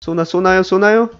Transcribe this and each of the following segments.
쏘나 쏘나요 쏘나요?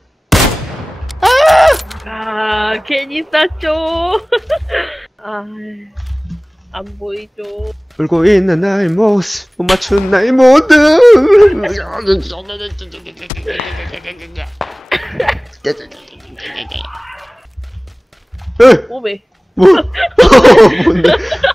아, 괜히 쌌죠. 아, 안 보이죠. 울고 있는 나의 모습 못 맞춘 나의 모든 에! 오메. 뭐? 뭔데?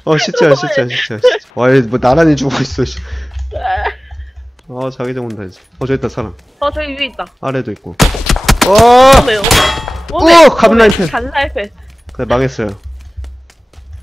어 시체야 시체야 시체야 시체 와얘뭐 나란히 죽고 있어 씨. 아 자기장 온다 이제 어 저기 있다 사람 어, 저기 위에 있다. 아래도 있고 어 오메, 오메. 오, 감라이팬. 갈라이팬. 그래 망했어요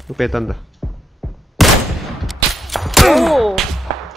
뚝배기 딴다 오.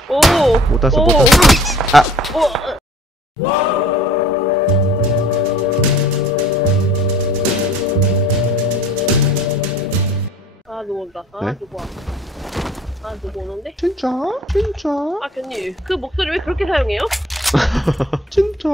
오. 못 땄어 오. 못 땄어 아 오. 아, 누구 온다. 아, 네? 누구 와. 아, 누구 오는데? 진짜? 진짜? 아, 견님. 그 목소리 왜 그렇게 사용해요? 진짜?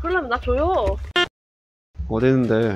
그러려면 나 줘요. 어디 있는데?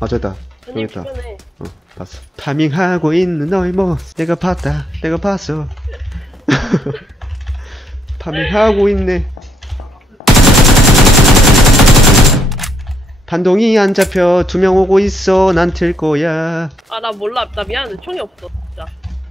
아 저기다. 견님 주변에. 어 봤어. 파밍하고 있는 너의 모습 내가 봤다. 내가 봤어. 파밍하고 있네. 단동이 안 잡혀 두 명 오고 있어. 난 튈 거야. 아, 나 몰라. 나 미안한데 총이 없어,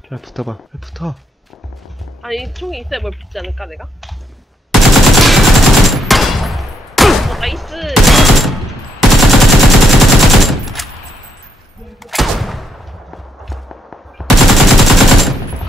그래 붙어봐 그래 붙어 아니, 총이 있어야 뭘 붙지 않을까, 내가? 어, 나이스.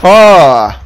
아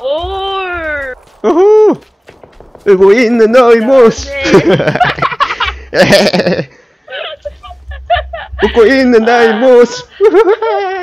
올. 우후 울고 있는 너의 모습 네. 웃고 있는 나의 모습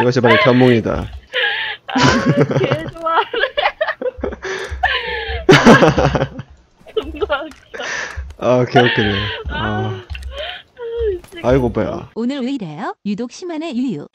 이것이 바로 견몽이다 개 좋아하네. 아 개웃기네 아, 아이고 뭐야 오늘 왜 이래요? 유독 심한의 유유.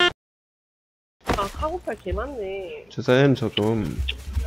아, 카고팔 개 많네. 주사님 저 좀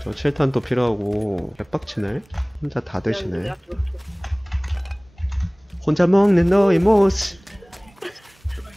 저 7탄 또 필요하고 개빡치네 혼자 다 드시네. 혼자 먹는 너의 모습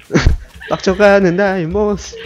빡쳐가는 나의 모습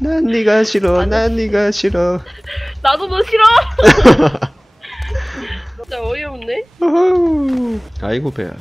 난 네가 싫어 난 네가 싫어 나도 너 싫어! 진짜 어이없네. 아이고 배야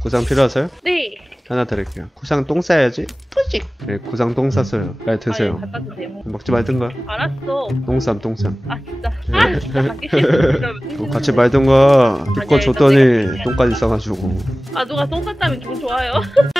구상 필요하세요? 네. 하나 드릴게요 구상 똥 싸야지 뿌직 네 구상 똥 쌌어요 빨리 드세요 아, 예, 갖다 주세요. 먹지 말든가 알았어. 똥쌈 똥쌈 아, 진짜. 아, 진짜 싫어. 어, 같이 말든가 아니야, 줬더니 이거 똥까지 싸가지고 아, 누가 똥 쌌다면 기분 좋아요.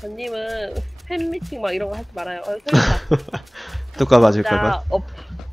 전님은 팬미팅 막 이런 거 하지 말아요. 어, 설마. 뚜까 맞을까봐 업,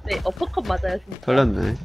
네, 어퍼컷 맞아요, 진짜. 털렸네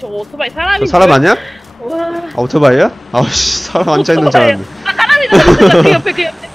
저거 오토바이 사람인 저 사람 아니야? 와. 아 오토바이야? 아우씨 사람 앉아있는 줄 알았네 아, 사람이다. 그 옆에, 그 옆에.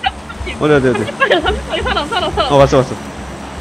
어디 어디 어디 30방에 30방에 사람, 사람, 사람. 어 왔어 왔어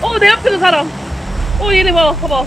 어, 내 옆에도 사람. 어, 얘네 봐, 봐봐.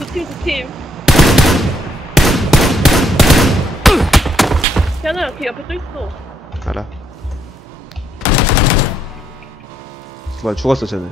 두 팀, 두 팀. 현아야, 걔 옆에 또 있어. 알아 뭐야 죽었어 쟤네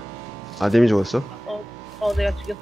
아 님이 죽었어? 어, 어, 내가 죽였어.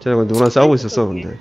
쟤네 그 누구랑 싸우고 있었어 근데 어,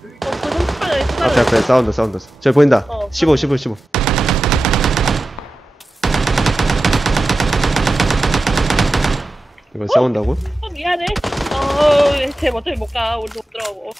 그 30방에 또 앞에. 앞에 싸운다 싸운다 저 보인다 어. 15 15 15 이걸 싸운다고? 어, 미안해. 어, 쟤 어차피 못 가. 우리도 못 들어가고.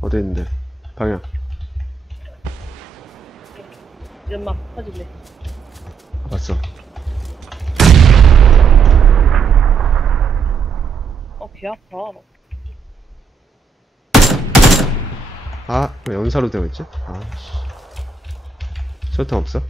어디 있는데 방향 연막 터질래. 봤어 어, 개 아파. 아, 왜 연사로 되어 있지? 아, 씨. 설탕? 없어.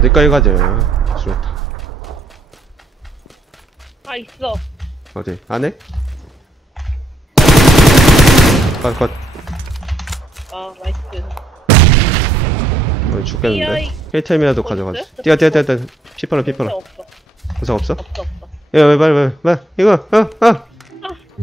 어디까지 가지? 좋다. 아, 있어. 어디? 안에? 컷, 컷. 아, 나이스. 어, 죽겠는데? 힐템이라도 어, 가져가지. 있어요? 뛰어, 뛰어, 뛰어, 뛰어. 피팔로, 피팔로. 없어. 구석 없어? 없어, 없어. 야, 왜, 빨리, 빨리, 빨리. 이거, 어, 어.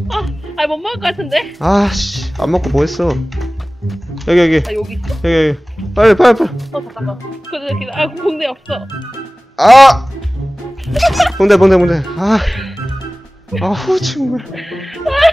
아, 아니, 못 먹을 것 같은데? 아, 씨. 안 먹고 뭐 했어? 여기, 여기. 아, 여기 있어? 여기, 여기. 빨리, 빨리, 빨리. 어, 잠깐만. 그래, 기다 아, 공대 없어. 아! 봉대, 봉대, 봉대. 아, 아우 정말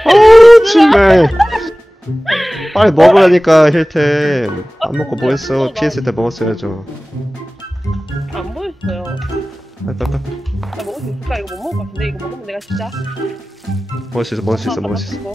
아우 정말 빨리 먹으라니까 힐템 안 먹고 뭐 했어 피했을 때 먹었어야죠 안 보였어요. 빨리 빨리 나 먹을 수 있을까? 이거 못 먹을 것 같은데 이거 먹으면 내가 진짜. 먹을 수 있어 먹을 수 있어 먹을 수 있어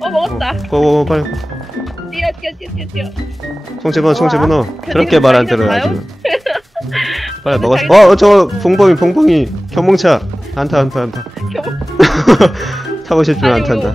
어 먹었다. 고고 빨리 뛰어 뛰어 뛰어 뛰어 뛰어. 집어넣어 그 그렇게 말 안 들어요 아주 빨리 먹었어 어저 봉봉이 봉봉이 경봉차 안타 안타 안타 타고 싶지만 안 탄다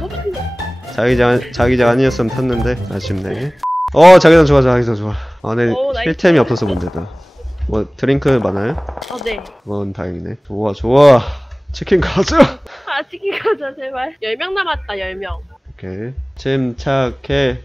자기장 자기장 아니었으면 탔는데 아쉽네. 어 자기장 좋아 자기장 좋아. 아 네. 오, 나이스. 힐템이 없어서 문제다. 뭐 드링크 많아요? 어 네. 그건 다행이네. 좋아 좋아. 치킨 가자. 아 치킨 가자 제발. 10명 남았다 10명. 오케이. 침착해.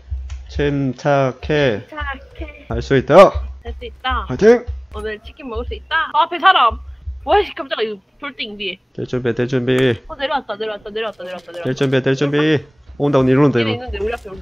침착해. 착해. 할 수 있다. 될 수 있다. 화이팅. 오늘 치킨 먹을 수 있다. 어, 앞에 사람. 와이 깜짝아 이거 돌딩 위에. 될 준비 될 준비. 어 내려왔다 내려왔다 내려왔다 내려왔다 될 내려왔다. 준비 될 준비. 온다 온다 이런다 여기 이런. 있는데 우리 앞에 우리.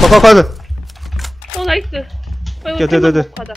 컷컷 컷. 어 나이스. 어, 이거 야, 네, 템 네, 네. 먹고 가자.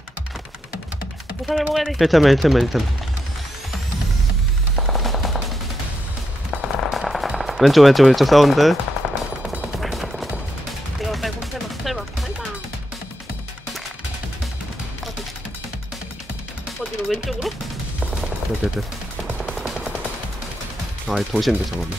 보상을 먹어야 돼. 힐템만 힐템만 힐템. 왼쪽 왼쪽 왼쪽 사운드. 이거 말고 설마 설마 설마. 어디? 어디로 왼쪽으로? 네네네. 아, 이 도시인데, 잠깐만.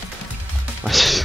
아씨.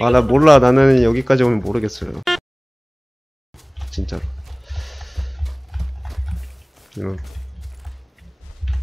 아, 나 몰라. 나는 여기까지 오면 모르겠어요. 진짜로. 이런.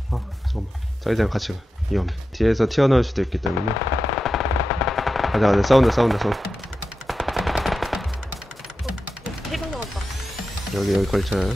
아, 잠깐만. 자기장 같이 가. 위험해. 뒤에서 튀어나올 수도 있기 때문에. 가자, 가자. 싸운다, 싸운다, 싸운다. 여기, 여기 걸쳐요.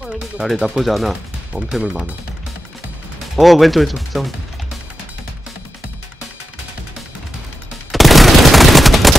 어 여기도. 자리 나쁘지 않아. 엄폐물 많아. 어, 왼쪽, 왼쪽. 싸운다.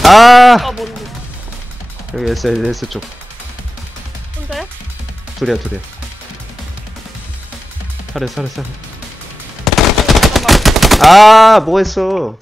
아! 아 뭔데? 여기 S, S 쪽. 혼자야? 둘이야, 둘이야. 살해, 살해, 살해. 아, 뭐 했어?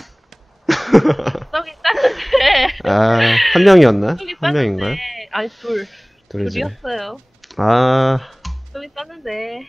저기 땄는데. 아, 한 명이었나? 저기 한. 명인가요? 아니 둘. 둘이지. 둘이었어요. 아, 저기 땄는데.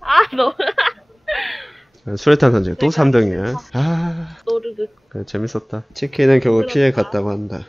아 너. 수레탄 던지고 또 3등이야. 아, 노르르. 그래, 재밌었다. 치킨은 결국 피해 갔다고 한다.